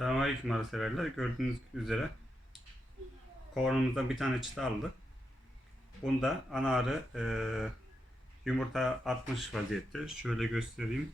Selamünaleyküm arı severler. Gördüğünüz üzere kovanımızdan bir tane çıta aldık. Bunda ana arı e, yumurta atmış vaziyette. Şöyle göstereyim.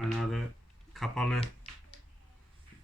Ana arı kapalı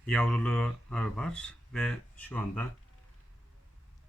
yavruluğu var ve şu anda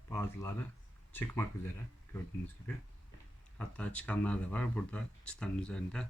bazıları çıkmak üzere gördüğünüz gibi. Hatta çıkanlar da var. Burada çıtanın üzerinde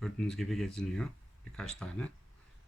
gördüğünüz gibi geziniyor birkaç tane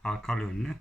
arka yönlü.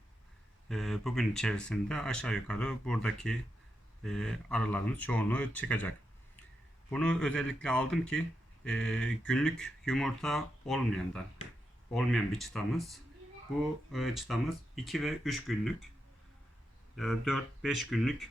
E, bugün içerisinde aşağı yukarı buradaki e, arıların çoğunluğu çıkacak. Bunu özellikle aldım ki e, günlük yumurta olmayandan olmayan bir çıtamız. Bu e, çıtamız 2 ve 3 günlük e, 4-5 günlük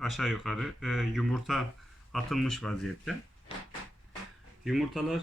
aşağı yukarı yumurta atılmış vaziyette. Yumurtalar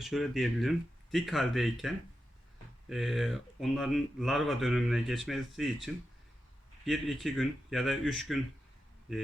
şöyle diyebilirim. Dik haldeyken e, onların larva dönemine geçmesi için 1-2 gün ya da 3 gün e,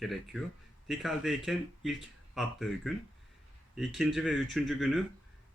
gerekiyor. Dik haldeyken ilk attığı gün. ikinci ve üçüncü günü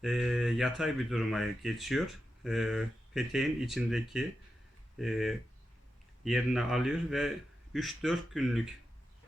e, yatay bir duruma geçiyor. E, peteğin içindeki e, yerine alıyor ve 3-4 günlük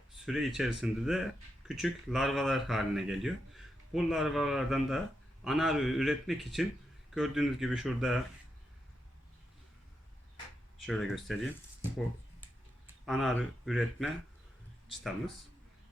süre içerisinde de küçük larvalar haline geliyor. Bu larvalardan da ana üretmek için gördüğünüz gibi şurada şöyle göstereyim. Bu ana arı üretme çıtamız.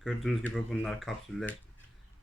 Gördüğünüz gibi bunlar kapsüller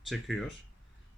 çıkıyor.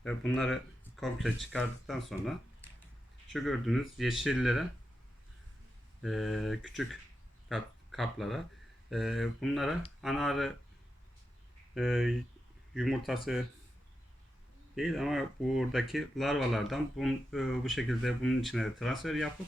Ve bunları komple çıkardıktan sonra şu gördüğünüz yeşillere e, küçük kap, kaplara e, bunlara ana arı e, yumurtası değil ama buradaki larvalardan bun, e, bu şekilde bunun içine transfer yapıp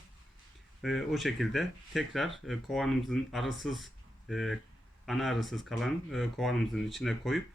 e, o şekilde tekrar e, kovanımızın arısız e, ana arısız kalan e, kovanımızın içine koyup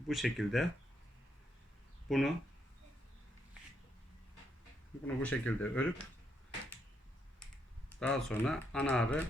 bu şekilde bunu bunu bu şekilde örüp daha sonra ana arı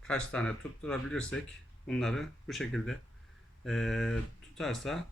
kaç tane tutturabilirsek bunları bu şekilde e, tutarsa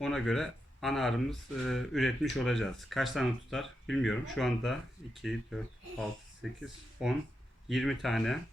ona göre ana arımız e, üretmiş olacağız. Kaç tane tutar bilmiyorum. Şu anda 2, 4, 6, 8, 10, 20 tane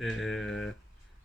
e,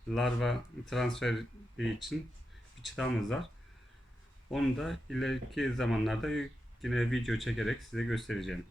larva transferi için bir çıtamız var. Onu da ileriki zamanlarda yine video çekerek size göstereceğim.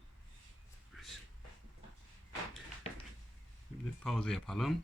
Şimdi pauza yapalım.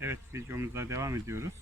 Evet videomuza devam ediyoruz.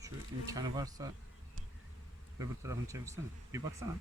Şu imkanı varsa öbür tarafını çevirsene. Bir baksana.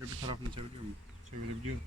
Öbür tarafını çeviriyor mu? Çevirebiliyor. mu?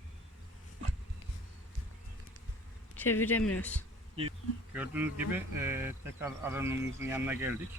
Çeviremiyoruz. Gördüğünüz gibi e, tekrar arınımızın yanına geldik.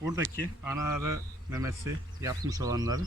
Buradaki ana arı memesi yapmış olanları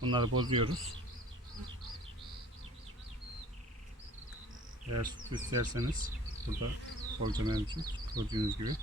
bunları bozuyoruz. Eğer süt isterseniz burada bolca mevcut. Gördüğünüz gibi.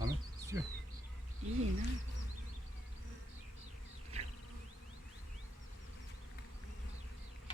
Ahmet istiyor. İyi ne?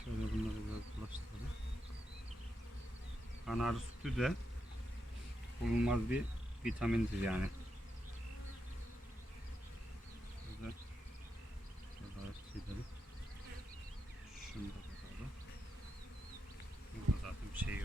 Şöyle bunları biraz bulaştıralım. Ana arı sütü de bulunmaz bir vitamindir yani. Burada bir şey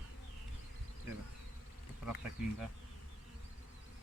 taraftakini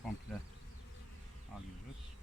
komple alıyoruz.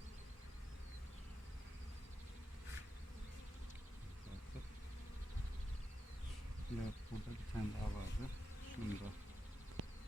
Evet burada bir tane daha vardı. Şunu da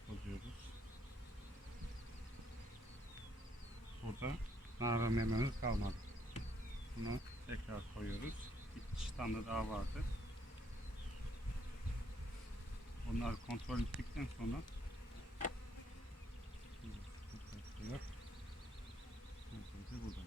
bozuyoruz. Burada nara mememiz kalmadı. Bunu tekrar koyuyoruz. İki tane daha vardı. Onları kontrol ettikten sonra bekliyor. Burada burada.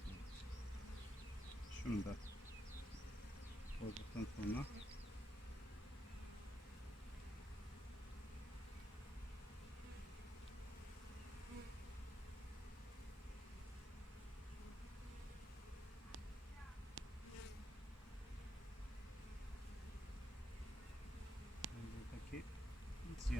Şunu da bozduktan sonra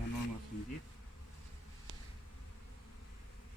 ziyan olmasın diye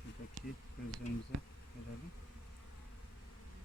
buradaki gözlerimize verelim.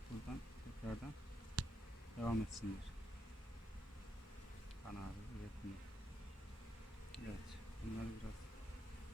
Buradan tekrardan devam etsinler. Kanalı üretimler. Evet. Bunları biraz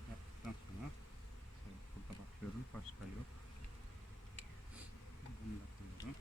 yaptıktan sonra evet, burada bakıyorum. Başka yok. Bunu da koyuyorum.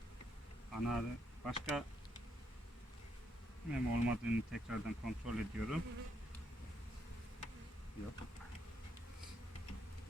Ana başka mem olmadığını tekrardan kontrol ediyorum. Yok.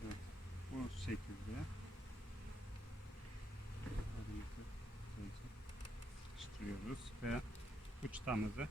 Evet. Bu şekilde. Sıkıştırıyoruz ve uçtamızı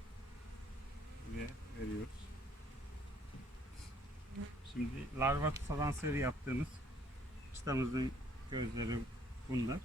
ve veriyoruz. Şimdi larva transferi yaptığımız çıtamızın gözleri bunlar.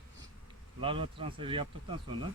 Larva transferi yaptıktan sonra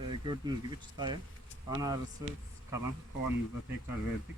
e, gördüğünüz gibi çıtaya ana arısı kalan kovanımıza tekrar verdik.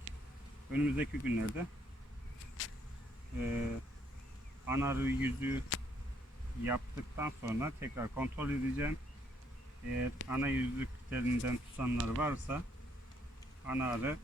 Önümüzdeki günlerde e, ana arı yüzü yaptıktan sonra tekrar kontrol edeceğim. Eğer ana yüzlüklerinden tutanlar varsa ana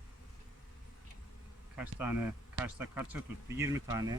kaç tane kaçta kaça tuttu 20 tane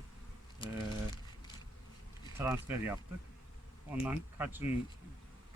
e, transfer yaptık. Ondan kaçın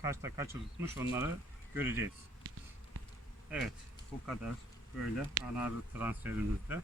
kaçta kaçı tutmuş onları göreceğiz. Evet bu kadar böyle ana arı transferimizde.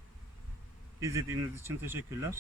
İzlediğiniz için teşekkürler.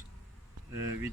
E, video